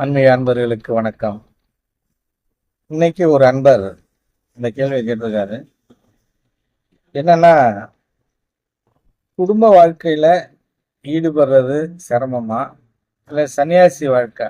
அண்மைய அன்பர்களுக்கு வணக்கம். இன்னைக்கு ஒரு அன்பர் இந்த கேள்வியை கேட்டிருக்காரு. என்னன்னா குடும்ப வாழ்க்கையில ஈடுபடுறது சிரமமா? இல்லை சன்னியாசி வாழ்க்கை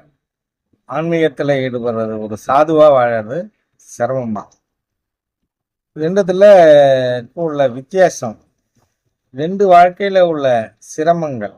ஆன்மீகத்தில் ஈடுபடுறது ஒரு சாதுவாக வாழறது சிரமமா? ரெண்டுத்துல இப்போ உள்ள வித்தியாசம். ரெண்டு வாழ்க்கையில உள்ள சிரமங்கள்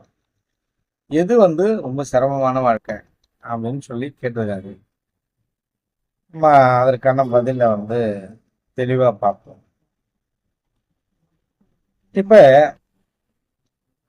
எது வந்து ரொம்ப சிரமமான வாழ்க்கை? அப்படின்னு சொல்லி கேட்டிருக்காரு. நம்ம அதற்கான பதிலை வந்து தெளிவா பார்ப்போம். இப்ப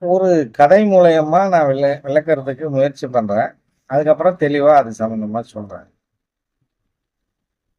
ஒரு கதை மூலயமா நான் விள விளக்கிறதுக்கு முயற்சி பண்றேன். அதுக்கப்புறம் தெளிவா அது சம்மந்தமாக சொல்கிறேன்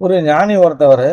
ஒரு ஞானி ஒருத்தவர்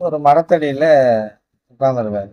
ஒரு மரத்தடியில உட்காந்துருவார்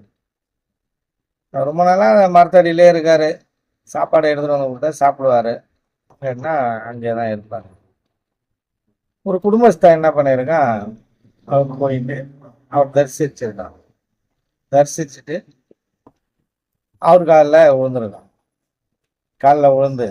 ரொம்ப நாளா மரத்தடியிலே இருக்காரு. சாப்பாடு எடுத்துட்டு வந்து கொடுத்தா சாப்பிடுவாரு. இல்லைன்னா அங்கே தான் இருப்பாங்க ஒரு குடும்பஸ்தான் என்ன பண்ணியிருக்கான் அவர் போயிட்டு அவர் தரிசிச்சிருக்கான். தரிசிச்சுட்டு அவர் காலில் விழுந்துருக்கான். காலில் விழுந்து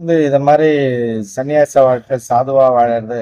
இந்த இதை மாதிரி சன்னியாச வாழ்க்கை சாதுவா வாழறது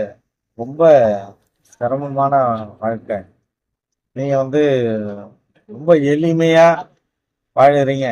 ரொம்ப சிரமமான வாழ்க்கை. நீங்கள் வந்து ரொம்ப எளிமையா வாழறீங்க.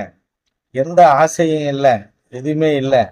எந்த ஆசையும் இல்லை. எதுவுமே இல்லை.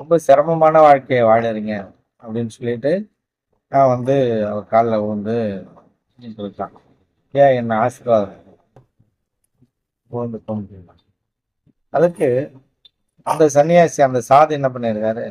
ரொம்ப சிரமமான வாழ்க்கையை வாழறீங்க அப்படின்னு சொல்லிட்டு நான் வந்து அவர் காலில் வந்து இருக்கான் ஏன் என்ன ஆசீர்வாதம்? விழுந்து கும்பிட்டு அதுக்கு அந்த சன்னியாசி அந்த சாது என்ன பண்ணியிருக்காரு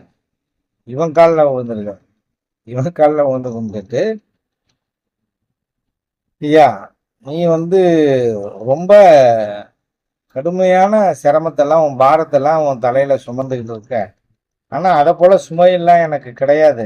இவன் காலில் விழுந்திருக்காரு இவன் காலில் விழுந்து கும்பிட்டுட்டு ஐயா நீ வந்து ரொம்ப கடுமையான சிரமத்தெல்லாம் உன் பாரத்தெல்லாம் உன் தலையில் சுமந்துக்கிட்டு இருக்க. ஆனால் அதை போல் சுமையெல்லாம் எனக்கு கிடையாது.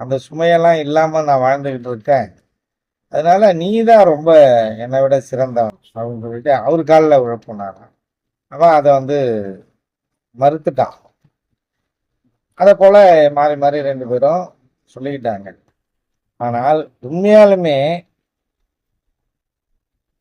அந்த சுமையெல்லாம் இல்லாமல் நான் வாழ்ந்துக்கிட்டு இருக்கேன். அதனால் நீ தான் ரொம்ப என்னை விட சிறந்தவன் அப்படின்னு சொல்லிட்டு அவர் காலில் விழப்போனாராம் அவன் அதை வந்து மறுத்துட்டான். அதை போல் மாறி மாறி ரெண்டு பேரும் சொல்லிக்கிட்டாங்க. ஆனால் உண்மையாலுமே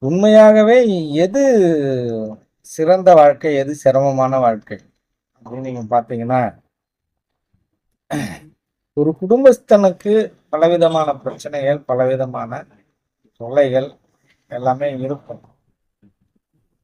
உண்மையாகவே எது சிறந்த வாழ்க்கை எது சிரமமான வாழ்க்கை அப்படின்னு நீங்க பாத்தீங்கன்னா ஒரு குடும்பஸ்தனுக்கு பலவிதமான பிரச்சனைகள் பலவிதமான தொல்லைகள் எல்லாமே இருக்கும்.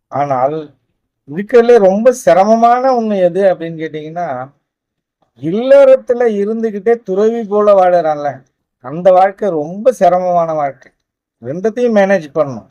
ஆனால் இருக்கிறதுல ரொம்ப சிரமமான ஒண்ணு எது அப்படின்னு கேட்டீங்கன்னா இல்லறத்துல இருந்துகிட்டே துறவி போல வாழறான்ல. அந்த வாழ்க்கை ரொம்ப சிரமமான வாழ்க்கை. ரெண்டத்தையும் மேனேஜ் பண்ணணும்.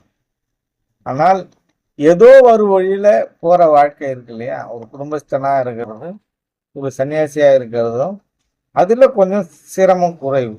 ஆனால் ஏதோ ஒரு வழியில் போகிற வாழ்க்கை இருக்கு இல்லையா? ஒரு குடும்பஸ்தனாக இருக்கிறது ஒரு சன்னியாசியாக இருக்கிறதும் அதில் கொஞ்சம் சிரமம் குறைவு.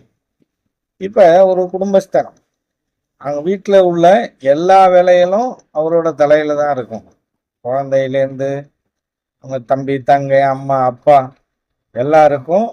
இப்போ ஒரு குடும்பஸ்தனம் அவங்க வீட்டில் உள்ள எல்லா வேலைகளும் அவரோட தலையில் தான் இருக்கும். குழந்தையிலேருந்து அவங்க தம்பி தங்கை அம்மா அப்பா எல்லாருக்கும்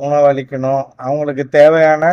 உணவளிக்கணும். அவங்களுக்கு தேவையான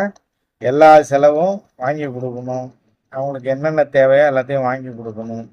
எல்லா செலவும் வாங்கி கொடுக்கணும். அவங்களுக்கு என்னென்ன தேவையோ எல்லாத்தையும் வாங்கி கொடுக்கணும்.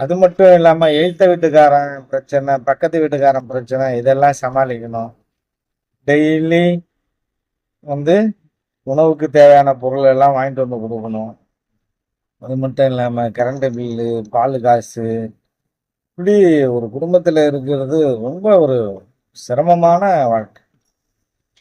அது மட்டும் இல்லாமல் எழுத்த வீட்டுக்காரன் பிரச்சனை பக்கத்து வீட்டுக்காரன் பிரச்சனை இதெல்லாம் சமாளிக்கணும். டெய்லி வந்து உணவுக்கு தேவையான பொருள் எல்லாம் வாங்கிட்டு வந்து கொடுக்கணும். அது மட்டும் இல்லாமல் கரண்ட் பில்லு பால் காசு. இப்படி ஒரு குடும்பத்தில் இருக்கிறது ரொம்ப ஒரு சிரமமான வாழ்க்கை.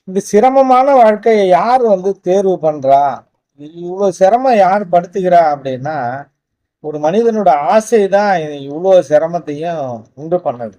இந்த சிரமமான வாழ்க்கையை யார் வந்து தேர்வு பண்ணுறா இவ்வளோ சிரமம் யார் படுத்துக்கிறா அப்படின்னா ஒரு மனிதனோட ஆசை தான் இவ்வளோ சிரமத்தையும் உண்டு பண்ணது.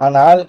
ஆனால்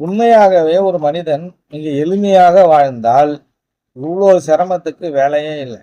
உண்மையாகவே ஒரு மனிதன் மிக எளிமையாக வாழ்ந்தால் இவ்வளோ சிரமத்துக்கு வேலையே இல்லை.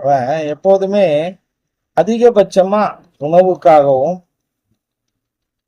அவன் எப்போதுமே அதிகபட்சமா உணவுக்காகவும்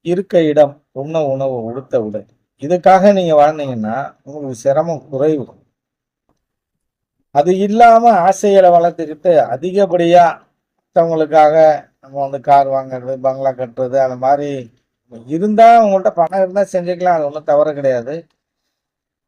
இருக்க இடம் உண்ண உணவு உடுத்த உடை இதுக்காக நீங்கள் வாழ்ந்தீங்கன்னா உங்களுக்கு சிரமம் குறைவு. அது இல்லாமல் ஆசைகளை வளர்த்துக்கிட்டு அதிகப்படியாக மற்றவங்களுக்காக நம்ம வந்து கார் வாங்குறது பங்களா கட்டுறது அந்த மாதிரி இருந்தால் அவங்கள்ட்ட பணம் இருந்தால் செஞ்சுக்கலாம். அது ஒன்றும் தவறு கிடையாது.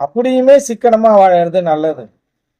அப்படியுமே சிக்கனமாக வாழறது நல்லது.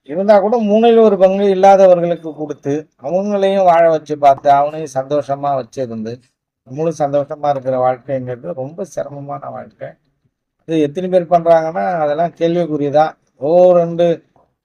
இருந்தால் கூட மூணில் ஒரு பங்கு இல்லாதவர்களுக்கு கொடுத்து அவங்களையும் வாழ வச்சு பார்த்து அவனையும் சந்தோஷமாக வச்சிருந்து நம்மளும் சந்தோஷமாக இருக்கிற வாழ்க்கைங்கிறது ரொம்ப சிரமமான வாழ்க்கை. இது எத்தனை பேர் பண்ணுறாங்கன்னா அதெல்லாம் கேள்விக்குரியதான் ஓ ரெண்டு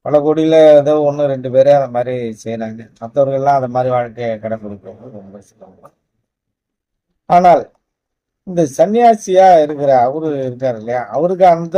பல கோடியில் ஏதோ ஒன்று ரெண்டு பேரே அந்த மாதிரி செய்கிறாங்க மற்றவர்கள்லாம் அந்த மாதிரி வாழ்க்கையை கடைபிடிக்கிறது ரொம்ப சிரமம். ஆனால் இந்த சன்னியாசியாக இருக்கிற அவரு இருக்கார் இல்லையா? அவருக்கு அந்த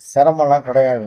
சிரமம்லாம் கிடையாது.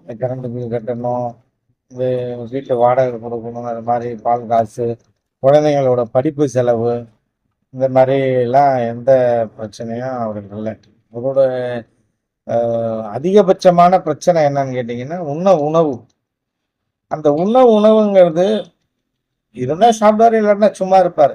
இந்த கரண்ட் பில் கட்டணும் இந்த வீட்டில் வாடகை கொடுக்கணும் அது மாதிரி பால் காசு குழந்தைங்களோட படிப்பு செலவு இந்த மாதிரிலாம் எந்த பிரச்சனையும் அவருக்கு இல்லை. அவரோட அதிகபட்சமான பிரச்சனை என்னன்னு கேட்டிங்கன்னா உண்ண உணவு. அந்த உண்ண உணவுங்கிறது இருந்தால் சாப்பிடாரு இல்லைன்னா சும்மா இருப்பார்.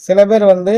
சில பேர் வந்து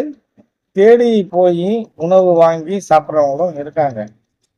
தேடி போய் உணவு வாங்கி சாப்பிட்றவங்களும் இருக்காங்க.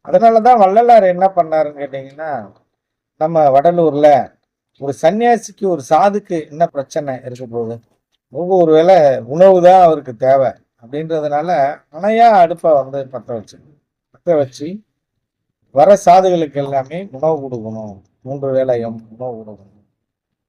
அதனால தான் வள்ளலார் என்ன பண்ணாருன்னு கேட்டிங்கன்னா நம்ம வடலூரில் ஒரு சன்னியாசிக்கு ஒரு சாதுக்கு என்ன பிரச்சனை இருக்க போகுது? ஒவ்வொரு வேளை உணவு தான் அவருக்கு தேவை அப்படின்றதுனால அணையா அடுப்பை வந்து பற்ற வச்சு பற்ற வச்சு வர சாதுகளுக்கு எல்லாமே உணவு கொடுக்கணும் மூன்று வேளையும் உணவு கொடுக்கணும்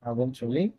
அப்படின்னு சொல்லி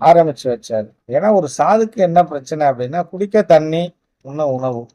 ஆரம்பிச்சு வச்சார். ஏன்னா ஒரு சாதுக்கு என்ன பிரச்சனை அப்படின்னா குடிக்க தண்ணி உண்ண உணவு.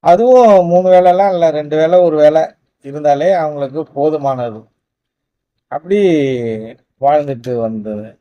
அதுவும் மூணு வேளைலாம் இல்லை ரெண்டு வேளை ஒரு வேலை இருந்தாலே அவங்களுக்கு போதுமானது. அப்படி வாழ்ந்துட்டு வந்தது.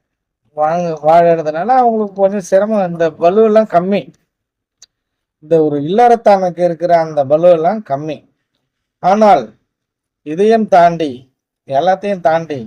வாங்க வாழறதுனால அவங்களுக்கு கொஞ்சம் சிரமம். இந்த பலுவெல்லாம் கம்மி. இந்த ஒரு இல்லறத்தானுக்கு இருக்கிற அந்த பலுவெல்லாம் கம்மி. ஆனால் இதையும் தாண்டி எல்லாத்தையும் தாண்டி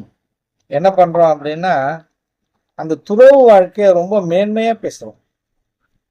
என்ன பண்ணுறோம் அப்படின்னா அந்த துறவு வாழ்க்கையை ரொம்ப மேன்மையாக பேசுகிறோம்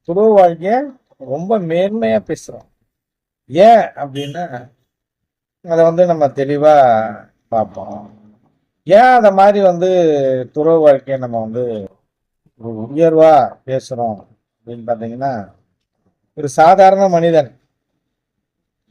துறவு வாழ்க்கையை ரொம்ப மேன்மையாக பேசுகிறோம் ஏன் அப்படின்னா அதை வந்து நம்ம தெளிவாக பார்ப்போம். ஏன் அந்த மாதிரி வந்து துறவு வாழ்க்கையை நம்ம வந்து உயர்வாக பேசுகிறோம் அப்படின்னு பார்த்தீங்கன்னா ஒரு சாதாரண மனிதன்.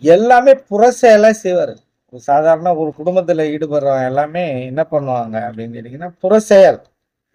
எல்லாமே புற செய்வார். ஒரு சாதாரண ஒரு குடும்பத்தில் ஈடுபடுறவங்க எல்லாமே என்ன பண்ணுவாங்க அப்படின்னு கேட்டிங்கன்னா புற செயல்.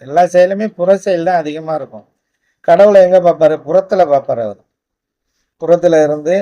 எல்லா செயலுமே புற செயல் தான் அதிகமாக இருக்கும். கடவுளை எங்கே பார்ப்பாரு? புறத்தில் பார்ப்பாரு அவர். புறத்தில் இருந்து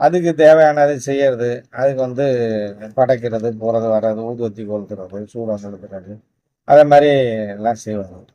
அதுக்கு தேவையானதை செய்யறது அதுக்கு வந்து படைக்கிறது போகிறது வர்றது ஊதுவத்தி கொளுத்துறது சூடம் செலுத்துறது அதே மாதிரி எல்லாம் செய்வார்.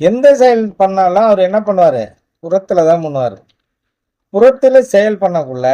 எந்த செயல் பண்ணாலும் அவர் என்ன பண்ணுவார்? புறத்தில் தான் பண்ணுவார். புறத்தில் செயல் பண்ணக்குள்ள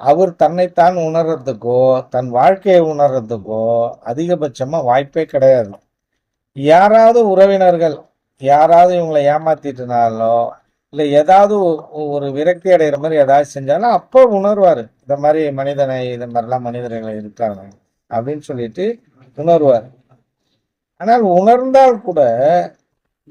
அவர் தன்னைத்தான் உணர்றதுக்கோ தன் வாழ்க்கையை உணர்றதுக்கோ அதிகபட்சமாக வாய்ப்பே கிடையாது. யாராவது உறவினர்கள் யாராவது இவங்களை ஏமாத்திட்டுனாலோ இல்லை ஏதாவது ஒரு விரக்தி அடைகிற மாதிரி ஏதாவது செஞ்சாலும் அப்போ உணர்வார். இந்த மாதிரி மனிதனை இந்த மாதிரிலாம் மனிதர்கள் இருக்காங்க அப்படின்னு சொல்லிட்டு உணர்வார். ஆனால் உணர்ந்தால் கூட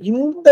இந்த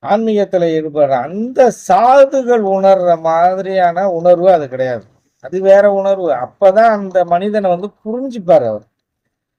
ஆன்மீகத்தில் ஈடுபடுற அந்த சாதுகள் உணர்ற மாதிரியான உணர்வு அது கிடையாது. அது வேற உணர்வு. அப்பதான் அந்த மனிதனை வந்து புரிஞ்சுப்பார் அவர்.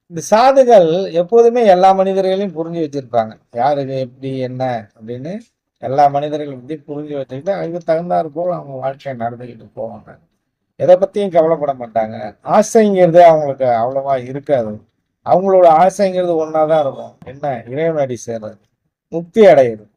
இந்த சாதுகள் எப்போதுமே எல்லா மனிதர்களையும் புரிஞ்சு வச்சிருப்பாங்க. யாருக்கு எப்படி என்ன அப்படின்னு எல்லா மனிதர்களையும் பத்தி புரிஞ்சு வச்சுக்கிட்டு அதுக்கு தகுந்தாறு போல் அவங்க வாழ்க்கையை நடந்துக்கிட்டு போவாங்க. எதை பத்தியும் கவலைப்பட மாட்டாங்க. ஆசைங்கிறது அவங்களுக்கு அவ்வளவா இருக்காது. அவங்களோட ஆசைங்கிறது ஒன்னாதான் இருக்கும். என்ன? இறைவனடி சேர்றது. முக்தி அடையிறது.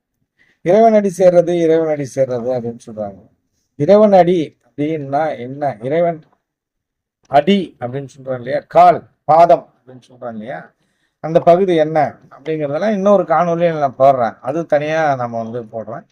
இறைவனடி சேர்றது இறைவனடி சேர்றது அப்படின்னு சொல்றாங்க. இறைவன் அடி அப்படின்னா என்ன? இறைவன் அடி அப்படின்னு சொல்றாங்க இல்லையா? கால் பாதம் அப்படின்னு சொல்றாங்க இல்லையா? அந்த பகுதி என்ன அப்படிங்கிறதெல்லாம் இன்னொரு காணொலியில் நான் போடுறேன். அது தனியாக நம்ம வந்து போடுறேன்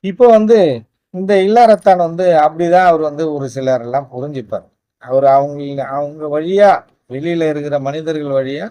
இப்போ வந்து இந்த இல்லறத்தான் வந்து அப்படிதான் அவர் வந்து ஒரு சிலர் எல்லாம் புரிஞ்சுப்பார். அவர் அவங்க அவங்க வழியா வெளியில இருக்கிற மனிதர்கள் வழியா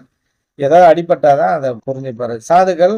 ஏதாவது அடிபட்டாதான் அதை புரிஞ்சுப்பாரு. சாதுகள்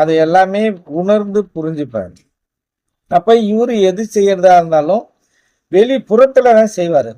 அது எல்லாமே உணர்ந்து புரிஞ்சுப்பாரு. அப்ப இவர் எது செய்யறதா இருந்தாலும் வெளிப்புறத்தில் தான் செய்வாரு.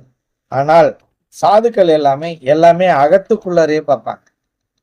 ஆனால் சாதுக்கள் எல்லாமே எல்லாமே அகத்துக்குள்ளாரே பார்ப்பாங்க.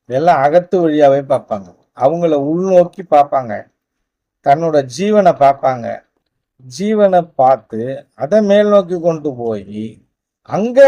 எல்லாம் அகத்து வழியாவே பார்ப்பாங்க. அவங்கள உள்நோக்கி பார்ப்பாங்க. தன்னோட ஜீவனை பார்ப்பாங்க. ஜீவனை பார்த்து அதை மேல் நோக்கி கொண்டு போய் அங்க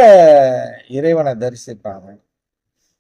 இறைவனை தரிசிப்பாங்க.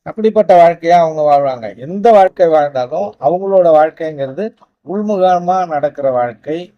அப்படிப்பட்ட வாழ்க்கையா அவங்க வாழ்வாங்க. எந்த வாழ்க்கை வாழ்ந்தாலும் அவங்களோட வாழ்க்கைங்கிறது உள்முகமா நடக்கிற வாழ்க்கை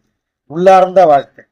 உள்ளார்ந்த வாழ்க்கை.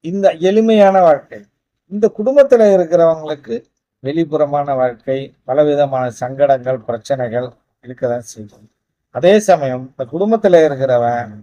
இந்த எளிமையான வாழ்க்கை. இந்த குடும்பத்துல இருக்கிறவங்களுக்கு வெளிப்புறமான வாழ்க்கை பலவிதமான சங்கடங்கள் பிரச்சனைகள் இருக்கதான் செய்யும். அதே சமயம் இந்த குடும்பத்துல இருக்கிறவன்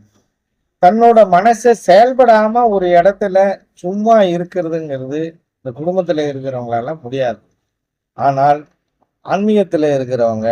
தன்னோட மனசை செயல்படாம ஒரு இடத்துல சும்மா இருக்கிறதுங்கிறது இந்த குடும்பத்துல இருக்கிறவங்களால முடியாது. ஆனால் ஆன்மீகத்துல இருக்கிறவங்க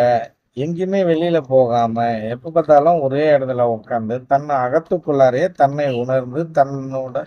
எங்கேயுமே வெளியில போகாம எப்ப பார்த்தாலும் ஒரே இடத்துல உட்காந்து தன்னை அகத்துக்குள்ளாரே தன்னை உணர்ந்து தன்னோட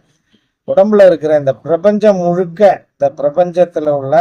உடம்புல இருக்கிற இந்த பிரபஞ்சம் முழுக்க இந்த பிரபஞ்சத்துல உள்ள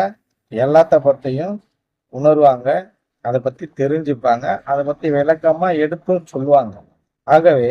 எல்லாத்த பற்றியும் உணர்வாங்க அதை பத்தி தெரிஞ்சுப்பாங்க அதை பத்தி விளக்கமா எடுத்து சொல்லுவாங்க. ஆகவே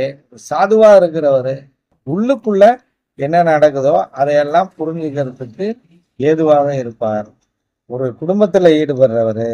சாதுவா இருக்கிறவர் உள்ளுக்குள்ள என்ன நடக்குதோ அதையெல்லாம் புரிஞ்சுக்கிறதுக்கு ஏதுவாக இருப்பார். ஒரு குடும்பத்துல ஈடுபடுறவர்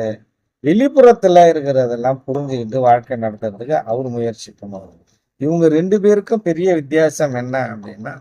வெளிப்புறத்துல இருக்கிறதெல்லாம் புரிஞ்சுக்கிட்டு வாழ்க்கை நடத்துறதுக்கு அவர் முயற்சி பண்ணுவார். இவங்க ரெண்டு பேருக்கும் பெரிய வித்தியாசம் என்ன அப்படின்னா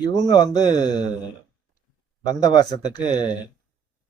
இவங்க வந்து பந்தபாசத்துக்கு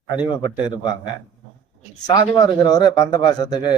அடிமைப்பட்டு இருப்பாங்க. சாதுவா இருக்கிறவர் பந்தபாசத்துக்கு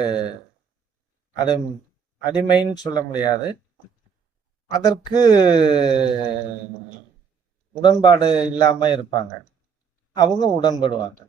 அடி அடிமைன்னு சொல்ல முடியாது. அதற்கு உடன்பாடு இல்லாமல் இருப்பாங்க. அவங்க உடன்படுவாங்க.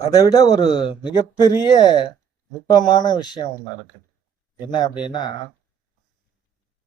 அதை விட ஒரு மிகப்பெரிய நுட்பமான விஷயம் ஒன்று இருக்கு. என்ன அப்படின்னா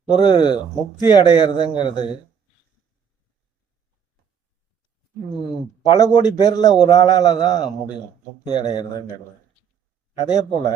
ஒரு முக்தி அடையிறதுங்கிறது பல கோடி பேர்ல ஒரு ஆளால தான் முடியும் முக்தி அடையிறதுங்கிறது. அதே போல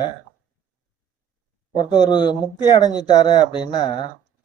ஒருத்தர் முக்தி அடைஞ்சிட்டாரு அப்படின்னா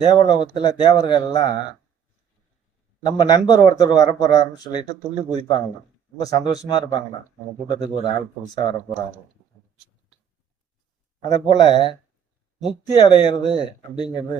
தேவலோகத்துல தேவர்கள்லாம் நம்ம நண்பர் ஒருத்தர் வரப்போறாருன்னு சொல்லிட்டு துள்ளி குதிப்பாங்களாம். ரொம்ப சந்தோஷமா இருப்பாங்களா? நம்ம கூட்டத்துக்கு ஒரு ஆள் புதுசா வரப்போறாரு. அதே போல முக்தி அடையிறது அப்படிங்கிறது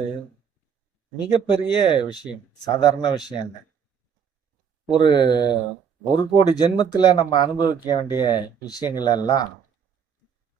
மிகப்பெரிய விஷயம் சாதாரண விஷயம் இல்லை. ஒரு ஒரு கோடி ஜென்மத்தில் நம்ம அனுபவிக்க வேண்டிய விஷயங்கள் எல்லாம்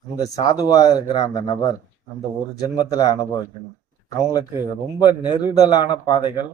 அந்த சாதுவாக இருக்கிற அந்த நபர் அந்த ஒரு ஜென்மத்தில் அனுபவிக்கணும். அவங்களுக்கு ரொம்ப நெருடலான பாதைகள்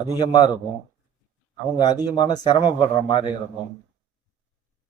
அதிகமாக இருக்கும். அவங்க அதிகமான சிரமப்படுற மாதிரி இருக்கும்.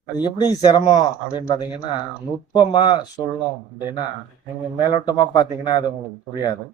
அது எப்படி சிரமம் அப்படின்னு பார்த்தீங்கன்னா நுட்பமாக சொல்லணும் அப்படின்னா நீங்கள் மேலோட்டமாக பார்த்தீங்கன்னா அது உங்களுக்கு புரியாது.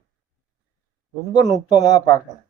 ரொம்ப நுட்பமாக பார்க்கணும்.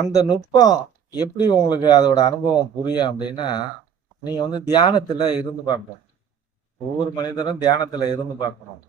அந்த நுட்பம் எப்படி உங்களுக்கு அதோட அனுபவம் புரியும் அப்படின்னா நீங்கள் வந்து தியானத்தில் இருந்து பார்க்கணும். ஒவ்வொரு மனிதரும் தியானத்தில் இருந்து பார்க்கணும்.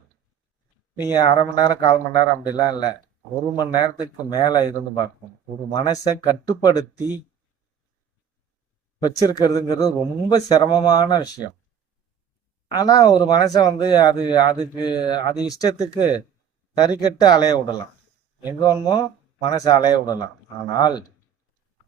நீங்கள் அரை மணி நேரம் கால் மணி நேரம் அப்படிலாம் இல்லை. ஒரு மணி நேரத்துக்கு மேல இருந்து பார்க்கணும். ஒரு மனசை கட்டுப்படுத்தி வச்சிருக்கிறதுங்கிறது ரொம்ப சிரமமான விஷயம். ஆனா ஒரு மனசை வந்து அது அதுக்கு அது இஷ்டத்துக்கு தறிக்கட்டு அலைய விடலாம். எங்க வேணுமோ மனசை அலைய விடலாம். ஆனால்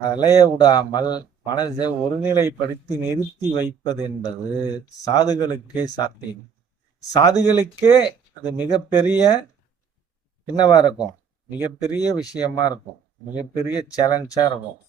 அலைய விடாமல் மனசை ஒருநிலைப்படுத்தி நிறுத்தி வைப்பது என்பது சாதுகளுக்கே சாத்தியம். சாதுகளுக்கே அது மிகப்பெரிய என்னவா இருக்கும்? மிகப்பெரிய விஷயமா இருக்கும். மிகப்பெரிய சேலஞ்சா இருக்கும்.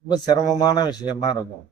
ரொம்ப சிரமமான விஷயமா இருக்கும்.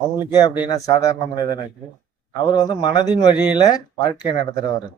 அவங்களுக்கே அப்படின்னா சாதாரண மனிதனுக்கு அவர் வந்து மனதின் வழியில வாழ்க்கை நடத்துகிறவர்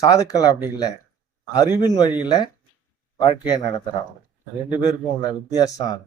சாதுக்கள் அப்படி இல்லை. அறிவின் வழியில வாழ்க்கையை நடத்துகிறவங்க ரெண்டு பேருக்கும் உள்ள வித்தியாசம் அது.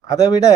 அதை விட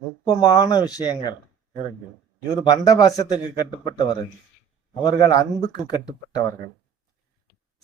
நுட்பமான விஷயங்கள் இருக்கு. இவர் பந்தபாசத்துக்கு கட்டுப்பட்டவர். அவர்கள் அன்புக்கு கட்டுப்பட்டவர்கள்.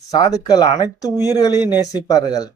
சாதுக்கள் அனைத்து உயிர்களையும் நேசிப்பார்கள்.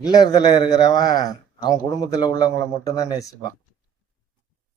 இல்லறதுல இருக்கிறவன் அவன் குடும்பத்துல உள்ளவங்களை மட்டும்தான் நேசிப்பான்.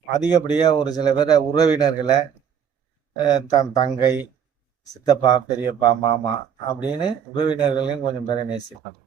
அதிகப்படியா ஒரு சில பேரை உறவினர்களை தன் தங்கை சித்தப்பா பெரியப்பா மாமா அப்படின்னு உறவினர்களையும் கொஞ்சம் பேரை நேசிப்பாங்க.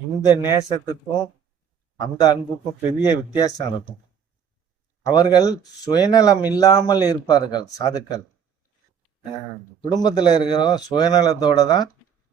இந்த நேசத்துக்கும் அந்த அன்புக்கும் பெரிய வித்தியாசம் இருக்கும். அவர்கள் சுயநலம் இல்லாமல் இருப்பார்கள் சாதுக்கள். குடும்பத்தில் இருக்கிறவன் சுயநலத்தோடு தான்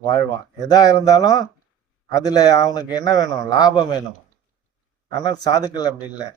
வாழ்வான். எதா இருந்தாலும் அதில் அவனுக்கு என்ன வேணும்? லாபம் வேணும். ஆனால் சாதுக்கள் அப்படி இல்லை.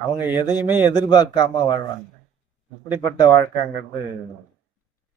அவங்க எதையுமே எதிர்பார்க்காம வாழ்வாங்க. இப்படிப்பட்ட வாழ்க்கைங்கிறது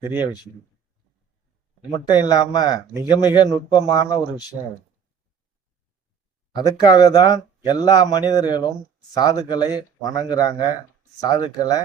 பெரிய விஷயம். அது மட்டும் இல்லாமல் மிக மிக நுட்பமான ஒரு விஷயம் அதுக்காக தான் எல்லா மனிதர்களும் சாதுக்களை வணங்குறாங்க. சாதுக்களை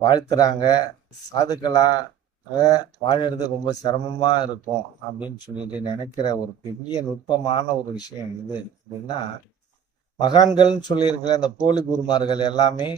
வாழ்த்துறாங்க. சாதுக்களாக வாழறது ரொம்ப சிரமமாக இருக்கும் அப்படின்னு சொல்லிட்டு நினைக்கிற ஒரு பெரிய நுட்பமான ஒரு விஷயம் இது. அப்படின்னா மகான்கள்னு சொல்லியிருக்கிற அந்த போலி குருமார்கள் எல்லாமே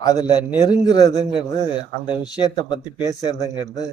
அதில் நெருங்குறதுங்கிறது அந்த விஷயத்தை பற்றி பேசுறதுங்கிறது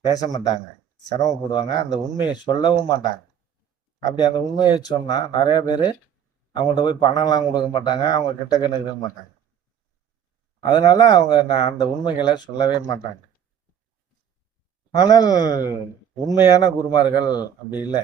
பேச மாட்டாங்க. சிரமப்படுவாங்க. அந்த உண்மையை சொல்லவும் மாட்டாங்க. அப்படி அந்த உண்மையை சொன்னால் நிறையா பேர் அவங்கள்ட்ட போய் பணம்லாம் கொடுக்க மாட்டாங்க. அவங்க கிட்ட கணக்கு மாட்டாங்க. அதனால அவங்க நான் அந்த உண்மைகளை சொல்லவே மாட்டாங்க. ஆனால் உண்மையான குருமார்கள் அப்படி இல்லை.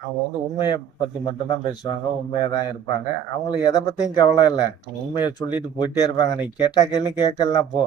அவங்க வந்து உண்மையை பற்றி மட்டும்தான் பேசுவாங்க உண்மையாக தான் இருப்பாங்க. அவங்களுக்கு எதை பற்றியும் கவலை இல்லை. அவங்க உண்மையை சொல்லிட்டு போயிட்டே இருப்பாங்க. நீ கேட்டால் கேள்வி கேட்கலாம் போ.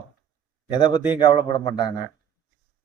எதை பற்றியும் கவலைப்பட மாட்டாங்க.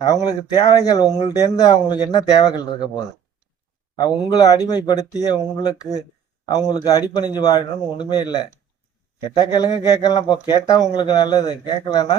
அவங்களுக்கு தேவைகள் உங்கள்கிட்டேருந்து அவங்களுக்கு என்ன தேவைகள் இருக்க போகுது? அவங்க உங்களை அடிமைப்படுத்தி உங்களுக்கு அவங்களுக்கு அடிப்பணிஞ்சு வாழணும்னு ஒன்றுமே இல்லை. கேட்டால் கேளுங்க கேட்கலாம். இப்போ கேட்டா உங்களுக்கு நல்லது. கேட்கலன்னா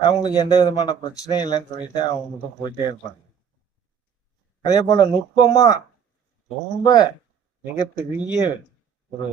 அவங்களுக்கு எந்த விதமான பிரச்சனையும் இல்லைன்னு சொல்லிட்டு அவங்க போயிட்டே இருப்பாங்க. அதே போல நுட்பமா ரொம்ப மிகப்பெரிய ஒரு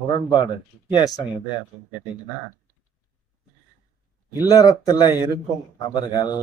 முரண்பாடு வித்தியாசம் எது அப்படின்னு கேட்டீங்கன்னா இல்லறத்துல இருக்கும் நபர்கள்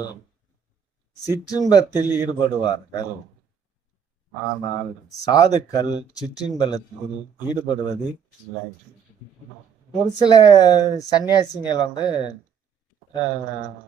சிற்றின்பத்தில் ஈடுபடுவார்கள். ஆனால் சாதுக்கள் சிற்றின்பலத்தில் ஈடுபடுவது இல்லை ஒரு சில சன்னியாசிங்கள் வந்து ஆஹ்,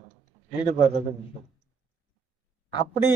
ஈடுபடுறது உண்டு. அப்படி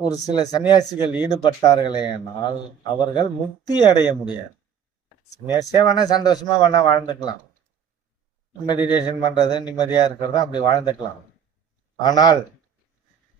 ஒரு சில சன்னியாசிகள் ஈடுபட்டார்களேனால் அவர்கள் முக்தி அடைய முடியாது. சன்னியாசியாக வேணா சந்தோஷமா வேணா வாழ்ந்துக்கலாம். மெடிடேஷன் பண்றது நிம்மதியா இருக்கிறது அப்படி வாழ்ந்துக்கலாம். ஆனால்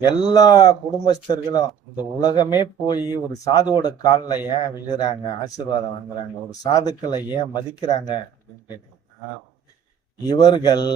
எல்லா குடும்பஸ்தர்களும் இந்த உலகமே போய் ஒரு சாதுவோட காலில் ஏன் விழுறாங்க ஆசீர்வாதம் வாங்குறாங்க ஒரு சாதுக்களை ஏன் மதிக்கிறாங்க அப்படின்னு கேட்டீங்கன்னா இவர்கள்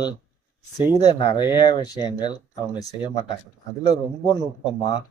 செய்த நிறைய விஷயங்கள் அவங்க செய்ய மாட்டாங்க. அதில் ரொம்ப நுட்பமாக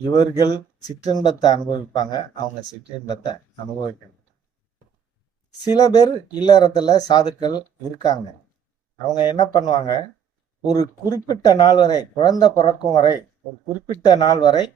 இவர்கள் சிற்றின்பத்தை அனுபவிப்பாங்க அவங்க சிற்றின்பத்தை அனுபவிக்க சில பேர் இல்லறத்தில் சாதுக்கள் இருக்காங்க. அவங்க என்ன பண்ணுவாங்க? ஒரு குறிப்பிட்ட நாள் வரை குழந்தை பிறக்கும் வரை ஒரு குறிப்பிட்ட நாள் வரை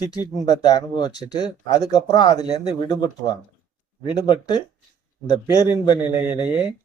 சிற்றின்பத்தை அனுபவிச்சுட்டு அதுக்கப்புறம் அதுலேருந்து விடுபட்டுருவாங்க. விடுபட்டு இந்த பேரின்ப நிலையிலேயே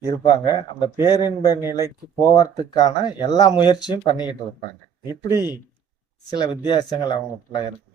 இருப்பாங்க. அந்த பேரின்ப நிலைக்கு போவதுக்கான எல்லா முயற்சியும் பண்ணிக்கிட்டு இருப்பாங்க. இப்படி சில வித்தியாசங்கள் அவங்களுக்குள்ள இருக்கு.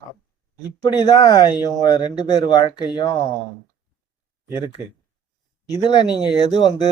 அப்- இப்படிதான் இவங்க ரெண்டு பேர் வாழ்க்கையும் இருக்குது இதில் நீங்கள் எது வந்து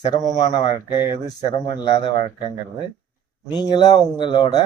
சிரமமான வாழ்க்கை எது சிரமம் இல்லாத வாழ்க்கைங்கிறது நீங்களாக உங்களோட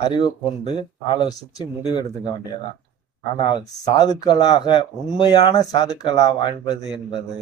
அறிவை கொண்டு ஆலோசித்து முடிவெடுத்துக்க வேண்டியதுதான். ஆனால் சாதுக்களாக உண்மையான சாதுக்களாக வாழ்வது என்பது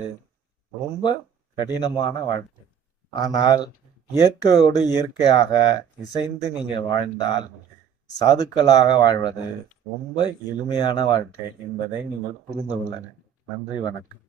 ரொம்ப கடினமான வாழ்க்கை. ஆனால் இயற்கையோடு இயற்கையாக இசைந்து நீங்கள் வாழ்ந்தால் சாதுக்களாக வாழ்வது ரொம்ப எளிமையான வாழ்க்கை என்பதை நீங்கள் புரிந்து கொள்ள நன்றி வணக்கம்.